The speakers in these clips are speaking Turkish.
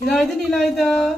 Günaydın İlayda.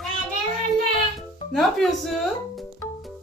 Nereden anne? Ne yapıyorsun?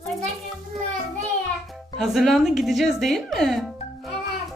Burada oradayım. Hazırlandın gideceğiz değil mi? Evet.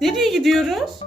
Nereye gidiyoruz?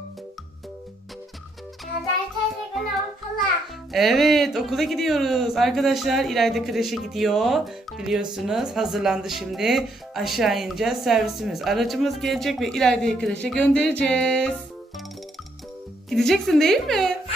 Pazartesi günü okula. Evet okula gidiyoruz. Arkadaşlar İlayda kreşe gidiyor. Biliyorsunuz hazırlandı şimdi. Aşağı ineceğiz. Servisimiz aracımız gelecek ve İlayda'yı kreşe göndereceğiz. Gideceksin değil mi? Evet.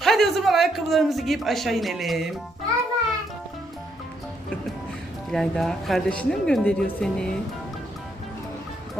Hadi o zaman ayakkabılarımızı giyip aşağı inelim. Bay. İlayda kardeşine mi gönderiyor seni?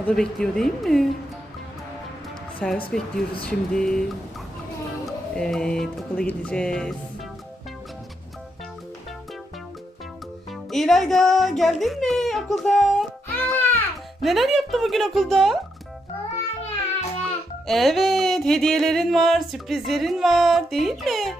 O da bekliyor değil mi? Servis bekliyoruz şimdi. Evet okula gideceğiz. İlayda geldin mi okuldan? Evet. Neler yaptın bugün okulda? Evet hediyelerin var, sürprizlerin var değil mi?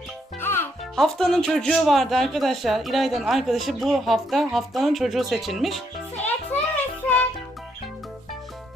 Haftanın çocuğu vardı arkadaşlar. İlayda'nın arkadaşı bu hafta haftanın çocuğu seçilmiş.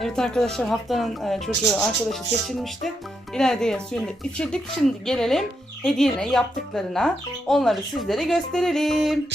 Evet arkadaşlar haftanın e, çocuğu arkadaşı seçilmişti. İlayda'ya suyunu içirdik. Şimdi gelelim hediyelerine yaptıklarına. Onları sizlere gösterelim.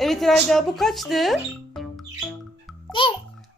Evet İlayda bu kaçtı?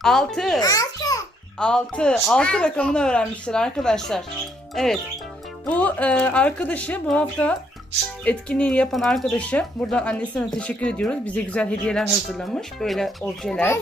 6. Altı. 6. 6 rakamını öğrenmişler arkadaşlar. Evet. Bu e, arkadaşı bu hafta etkinliğini yapan arkadaşı buradan annesine teşekkür ediyoruz. Bize güzel hediyeler hazırlamış. Böyle objeler.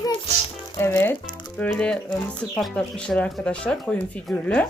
Evet. Böyle e, mısır patlatmışlar arkadaşlar. Koyun figürlü.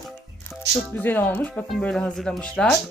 Çok güzel olmuş. Bakın böyle hazırlamışlar.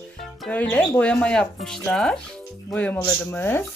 Böyle boyama yapmışlar. Boyamalarımız.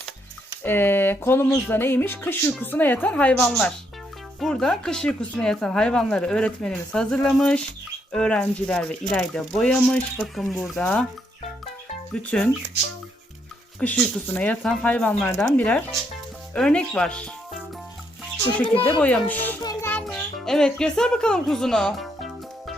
E, konumuz da neymiş? Kış uykusuna yatan hayvanlar. Burada kış uykusuna yatan hayvanları öğretmenimiz hazırlamış. Öğrenciler ve İlayda boyamış. Bakın burada bütün kış uykusuna yatan hayvanlardan birer örnek var. Bu şekilde boyamış. Evet göster bakalım kuzunu.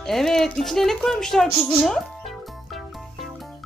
Evet içine ne koymuşlar kuzunu?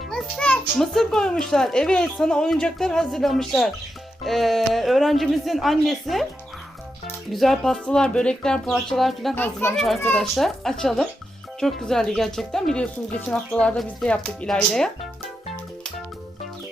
Mısır. Mısır koymuşlar. Evet sana oyuncaklar hazırlamışlar. Ee, öğrencimizin annesi güzel pastalar, börekler, parçalar falan hazırlamış arkadaşlar. Açalım. Çok güzeldi gerçekten. Biliyorsunuz geçen haftalarda biz de yaptık İlayda'ya.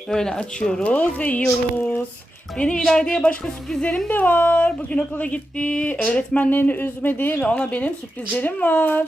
Böyle açıyoruz ve yiyoruz. Benim İlayda'ya başka sürprizlerim de var. Bugün okula gitti. Öğretmenlerini üzmedi ve ona benim sürprizlerim var.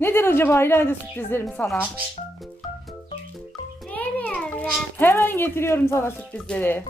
Nedir acaba İlayda sürprizlerim sana? Hemen getiriyorum sana sürprizleri.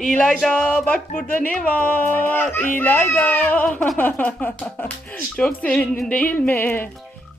İlayda bak burada ne var? İlayda. Çok sevindin değil mi?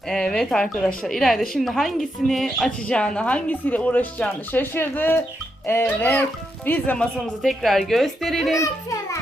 Evet arkadaşlar İlayda şimdi hangisini açacağını, hangisiyle uğraşacağını şaşırdı. Evet biz de masamızı tekrar gösterelim.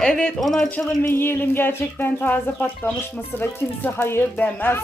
Evet onu açalım ve yiyelim. Gerçekten taze patlamış mısıra kimse hayır demez.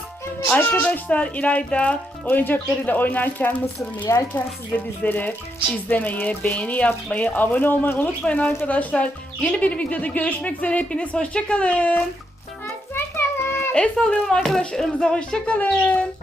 Arkadaşlar İlayda oyuncaklarıyla oynarken mısırını yerken siz de bizleri izlemeyi, beğeni yapmayı, abone olmayı unutmayın arkadaşlar. Yeni bir videoda görüşmek üzere. Hepiniz hoşçakalın. Hoşçakalın. El sallayalım arkadaşlarımıza. Hoşçakalın.